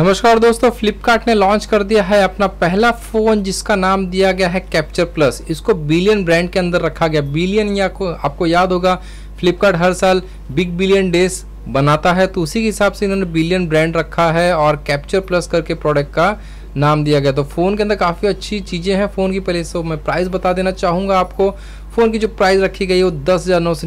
नमस्कार दोस्तों फ्लिपकार्ट ने लॉन्च कर दिया है अपना पहला फ़ोन जिसका नाम दिया गया है कैप्चर प्लस इसको बिलियन ब्रांड के अंदर रखा गया। बिलियन या को, आपको याद होगा फ्लिपकार्ट हर साल बिग बिलियन डेज़ बनाता है। तो उसी के हिसाब से इन्होंने बिलियन ब्रांड रखा है और कैप्चर प्लस करके प्रोडक्ट का नाम दिया गया। तो फ़ोन के अंदर काफ़ी अच्छी चीज़ें हैं। फ़ोन की पहले सो मैं प्राइस बता देना चाहूँगा आपको। फ़ोन की जो प्राइस रखी गई है, वो दस हज़ार नौ सौ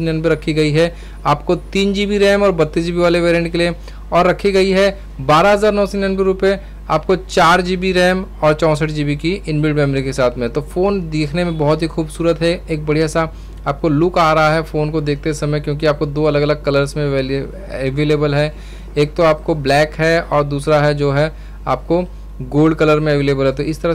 निन्यानवे रखी गई है। आपको तीन जी बी रैम और बत्तीस जी बी वाले वेरियंट के लिए। और रखी गई है बारह हज़ार नौ सौ निन्यानवे रुपये आपको चार जी बी रैम और चौंसठ जी बी की इनबिल्ड मेमोरी के साथ में। तो फ़ोन देखने में बहुत ही खूबसूरत है, एक बढ़िया सा आपको लुक आ रहा है फ़ोन को देखते समय, क्योंकि आपको दो अलग अलग कलर्स में अवेलेबल है। एक तो आपको ब्लैक है और दूसरा है जो है आपको गोल्ड कलर में अवेलेबल है। तो इस तरह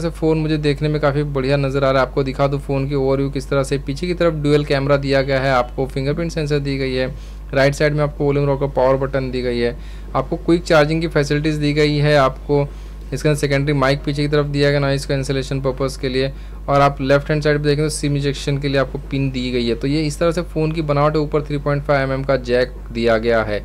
से फ़ोन मुझे देखने में काफ़ी बढ़िया नज़र आ रहा है। आपको दिखा दूँ फ़ोन की ओवरव्यू किस तरह से। पीछे की तरफ़ डुअल कैमरा दिया गया है। आपको फिंगरप्रिंट सेंसर दी गई है। राइट साइड में आपको वॉल्यूम रॉक पावर बटन दी गई है। आपको क्विक चार्जिंग की फैसिलिटीज़ दी गई है। आपको इसके अंदर सेकेंडरी माइक पीछे की तरफ़ दिया गया नॉइस कैंसिलेशन पर्पज़ के लिए। और आप लेफ़्ट हैंड साइड पे देखें तो सिम इजेक्शन के लिए आपको पिन दी गई है। तो ये इस तरह से फ़ोन की बनावट ऊपर 3.5 पॉइंट mm का जैक दिया गया है।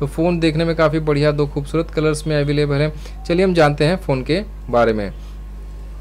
तो फ़ोन देखने में काफ़ी बढ़िया, दो खूबसूरत कलर्स में अवेलेबल है। चलिए हम जानते हैं फ़ोन के बारे में।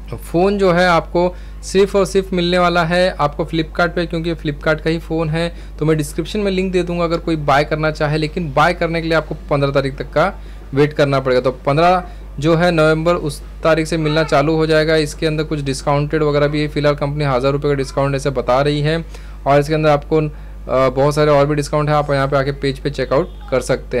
फ़ोन जो है आपको सिर्फ़ और सिर्फ़ मिलने वाला है आपको फ्लिपकार्ट क्योंकि फ्लिपकार्ट का ही फ़ोन है। तो मैं डिस्क्रिप्शन में लिंक दे दूँगा अगर कोई बाय करना चाहे, लेकिन बाय करने के लिए आपको पंद्रह तारीख तक का वेट करना पड़ेगा। तो पंद्रह जो है नवंबर उस तारीख से मिलना चालू हो जाएगा। इसके अंदर कुछ डिस्काउंटेड वगैरह भी फ़िलहाल कंपनी हज़ार रुपये का डिस्काउंट ऐसे बता रही है। और इसके अंदर आपको बहुत सारे और भी डिस्काउंट है। आप यहाँ पे आके पेज पे चेकआउट कर सकते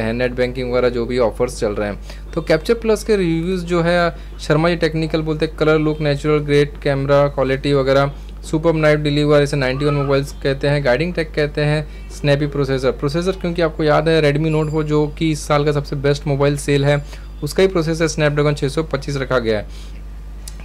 हैं। नेट बैंकिंग वगैरह जो भी ऑफर्स चल रहे हैं। तो कैप्चर प्लस के रिव्यूज़ जो है, शर्मा जी टेक्निकल बोलते हैं colour look natural great camera quality वगैरह। सुपर नाइट डिलीवर इसे 91 मोबाइल्स कहते हैं। गाइडिंग टेक कहते हैं स्नैपी प्रोसेसर प्रोसेसर क्योंकि आपको याद है रेडमी नोट वो जो कि इस साल का सबसे बेस्ट मोबाइल सेल है। उसका ही प्रोसेसर स्नैपड्रैगन 625 रखा गया है।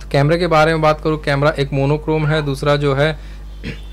तो कैमरे के बारे में बात करूँ कैमरा एक मोनोक्रोम है, दूसरा जो है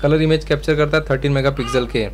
कलर इमेज कैप्चर करता है थर्टीन मेगा के।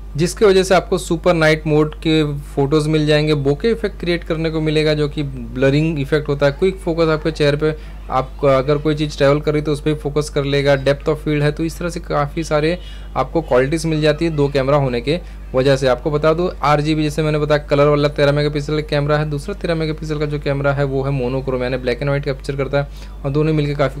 जिसकी वजह से आपको सुपर नाइट मोड के फ़ोटोज़ मिल जाएँगे बोके इफ़ेक्ट क्रिएट करने को मिलेगा, जो कि ब्लरिंग इफ़ेक्ट होता है। क्विक फोकस आपके चेहरे पे, आप अगर कोई चीज़ ट्रैवल कर रही तो उस पर फोकस कर लेगा। डेप्थ ऑफ़ फ़ील्ड है तो इस तरह से काफ़ी सारे आपको क्वालिटीज़ मिल जाती है दो कैमरा होने के वजह से। आपको बता दूँ आर जैसे मैंने बताया कलर वाला तेरह मेगा का कैमरा है। दूसरा तेरह मेगा का जो कैमरा है, वो है मोनोक्रोम यानी ब्लैक एंड व्हाइट कैप्चर करता है। और दोनों मिलकर काफ़ी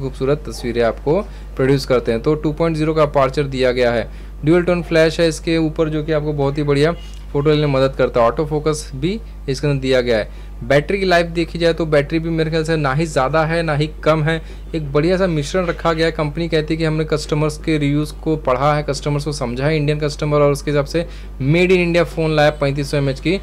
खूबसूरत तस्वीरें आपको प्रोड्यूस करते हैं। तो टू का अपार्चर दिया गया है। ड्यूअल टोन फ्लैश है इसके ऊपर जो कि आपको बहुत ही बढ़िया फ़ोटो लेने में मदद करता है। ऑटो फोकस भी इसके अंदर दिया गया है। बैटरी की लाइफ देखी जाए तो बैटरी भी मेरे ख्याल से ना ही ज़्यादा है, ना ही कम है। एक बढ़िया सा मिश्रण रखा गया है। कंपनी कहती है कि हमने कस्टमर्स के रिव्यूज़ को पढ़ा है कस्टमर्स को समझा है। इंडियन कस्टमर और उसके हिसाब से मेड इन इंडिया फ़ोन लाया पैंतीस सौ की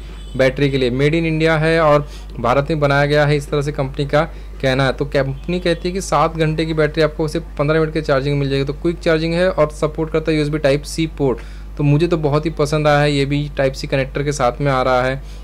बैटरी के लिए। मेड इन इंडिया है और भारत में बनाया गया है। इस तरह से कंपनी का कहना है। तो कंपनी कहती है कि सात घंटे की बैटरी आपको सिर्फ़ पंद्रह मिनट की चार्जिंग मिल जाएगी। तो क्विक चार्जिंग है और सपोर्ट करता है यूएसबी टाइप सी पोर्ट तो मुझे तो बहुत ही पसंद आया है, ये भी टाइप सी कनेक्टर के साथ में आ रहा है।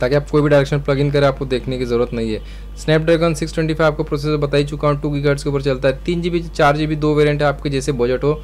ताकि आप कोई भी डायरेक्शन प्लग इन करें, आपको देखने की ज़रूरत नहीं है। स्नैपड्रैगन 625 आपको प्रोसेसर बता ही चुका हूँ टू गीगार्ड्स के ऊपर चलता है। तीन जी बी चार जी बी दो वेरियंट है आपके, जैसे बजट हो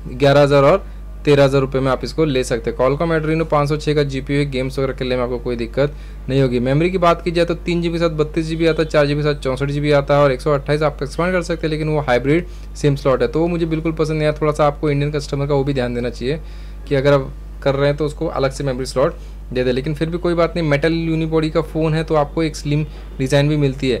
ग्यारह हज़ार और तेरह हज़ार रुपये में आप इसको ले सकते हैं। कॉलकॉम एड्रीनो पाँच सौ छः का जी पी गेम्स वगैरह खेलने में आपको कोई दिक्कत नहीं होगी। मेमोरी की बात की जाए तो तीन जी के साथ बत्तीस जी आता है, चार जी बी साथ चौंसठ जी आता है और एक सौ अट्ठाईस आप एक्सपांड कर सकते हैं, लेकिन वो हाइब्रिड सिम स्लॉट है। तो वो मुझे बिल्कुल पसंद नहीं आया। थोड़ा सा आपको इंडियन कस्टमर का वो भी ध्यान देना चाहिए कि अगर आप कर रहे हैं तो उसको अलग से मेमरी स्लॉट दे दे, लेकिन फिर भी कोई बात नहीं मेटल यूनिबॉडी का फ़ोन है तो आपको एक स्लिम डिज़ाइन भी मिलती है।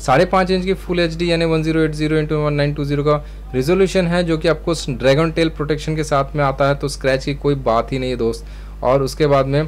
साढ़े पाँच इंच की फुल एच डी यानी one zero eight zero into one nine two zero का रिजोल्यूशन है, जो कि आपको ड्रैगन टेल प्रोटेक्शन के साथ में आता है तो स्क्रैच की कोई बात ही नहीं है दोस्त। और उसके बाद में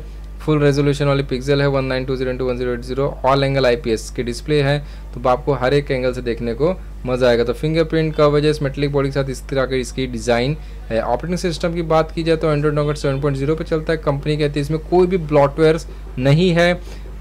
फुल रेजोल्यूशन वाली पिक्सल है one nine two zero into one zero eight zero. All angle I P S की डिस्प्ले है। तो आपको हर एक एंगल से देखने को मज़ा आएगा। तो फिंगरप्रिंट का वजह से मेटलिक बॉडी के साथ इस तरह की इसकी डिज़ाइन है। ऑपरेटिंग सिस्टम की बात की जाए तो Android note seven point zero पर चलता है। कंपनी कहती है इसमें कोई भी ब्लॉटवेयर नहीं है।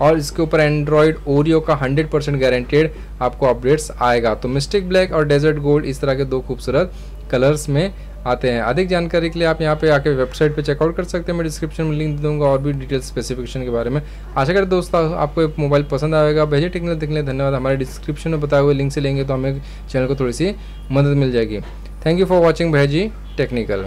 और इसके ऊपर एंड्रॉयड ओरियो का 100 परसेंट गारंटेड आपको अपडेट्स आएगा। तो मिस्टिक ब्लैक और डेजर्ट गोल्ड इस तरह के दो खूबसूरत कलर्स में आते हैं। अधिक जानकारी के लिए आप यहाँ पे आके वेबसाइट पे चेकआउट कर सकते हैं। मैं डिस्क्रिप्शन में लिंक दे दूँगा और भी डिटेल स्पेसिफिकेशन के बारे में। आशा करें दोस्तों, आपको एक मोबाइल पसंद आएगा। भेजे टेक्निकल देखने धन्यवाद। हमारे डिस्क्रिप्शन में बताए हुए लिंक से लेंगे तो हमें चैनल को थोड़ी सी मदद मिल जाएगी। Thank you for watching Bhaiji technical